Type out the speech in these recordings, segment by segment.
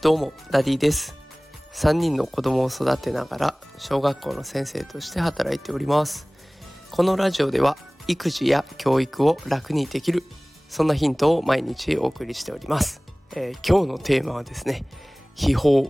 どうもダディです。3人の子供を育てながら小学校の先生として働いております。このラジオでは育児や教育を楽にできるそんなヒントを毎日お送りしております、えー、今日のテーマはですね悲報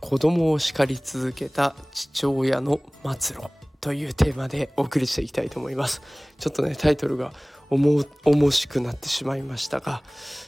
子供を叱り続けた父親の末路。というテーマでお送りしていきたいと思います。ちょっとねタイトルが重しくなってしまいましたが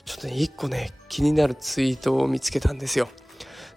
ちょっとね一個ね気になるツイートを見つけたんですよ、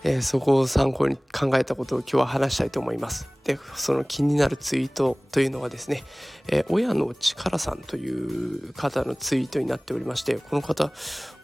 えー、そこを参考に考えたことを今日は話したいと思います。でその気になるツイートというのはですね、えー、親の力さんという方のツイートになっておりましてこの方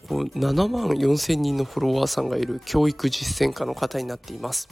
7万4千人のフォロワーさんがいる教育実践家の方になっています、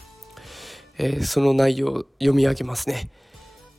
えー、その内容を読み上げますね。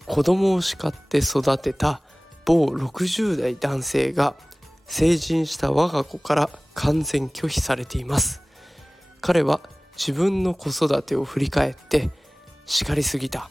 子供を叱って育てた某60代男性が成人した我が子から完全拒否されています。彼は自分の子育てを振り返って叱りすぎた。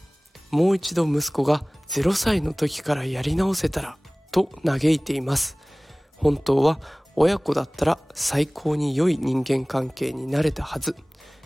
もう一度息子が0歳の時からやり直せたらと嘆いています。本当は親子だったら最高に良い人間関係になれたはず。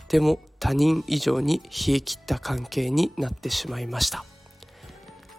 でも他人以上に冷え切った関係になってしまいました。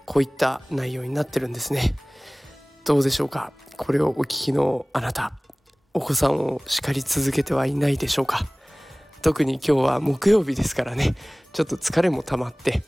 こういった内容になってるんですね。どうでしょうか？これをお聞きのあなたお子さんを叱り続けてはいないでしょうか？特に今日は木曜日ですからね。ちょっと疲れも溜まって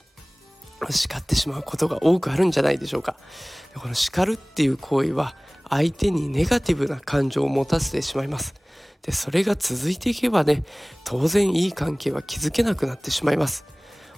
叱ってしまうことが多くあるんじゃないでしょうか？この叱るっていう行為は相手にネガティブな感情を持たせてしまいます。でそれが続いていけばね当然いい関係は築けなくなってしまいます。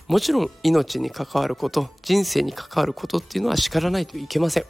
もちろん命に関わること人生に関わることっていうのは叱らないといけません。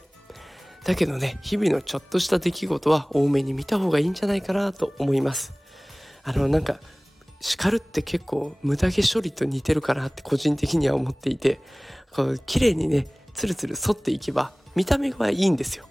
だけどね日々のちょっとした出来事は多めに見た方がいいんじゃないかなと思います。あのなんか叱るって結構無駄毛処理と似てるかなって個人的には思っていてこう綺麗にねつるつる反っていけば見た目はいいんですよ。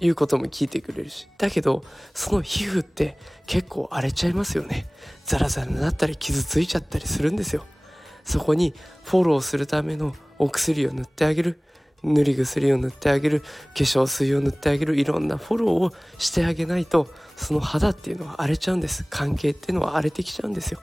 言うことも聞いてくれるし。だけどその皮膚って結構荒れちゃいますよね。ザラザラになったり傷ついちゃったりするんですよ。そこにフォローするためのお薬を塗ってあげる。塗り薬を塗ってあげる。化粧水を塗ってあげる。いろんなフォローをしてあげないとその肌っていうのは荒れちゃうんです。関係っていうのは荒れてきちゃうんですよ。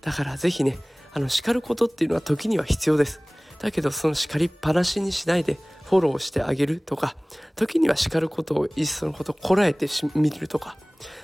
だから是非ねあの叱ることっていうのは時には必要です。だけどその叱りっぱなしにしないでフォローしてあげるとか時には叱ることをいっそのことこらえてみるとか。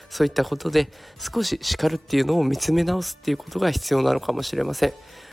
そういったことで少し叱るっていうのを見つめ直すっていうことが必要なのかもしれません。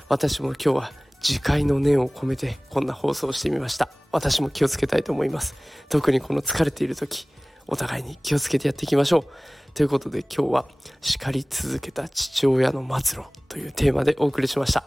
私も今日は自戒の念を込めてこんな放送をしてみました。私も気をつけたいと思います。特にこの疲れている時お互いに気をつけてやっていきましょう。ということで今日は叱り続けた父親の末路というテーマでお送りしました。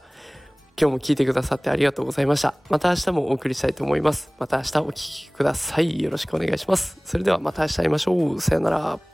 今日も聞いてくださってありがとうございました。また明日もお送りしたいと思います。また明日お聴きください。よろしくお願いします。それではまた明日会いましょう。さよなら。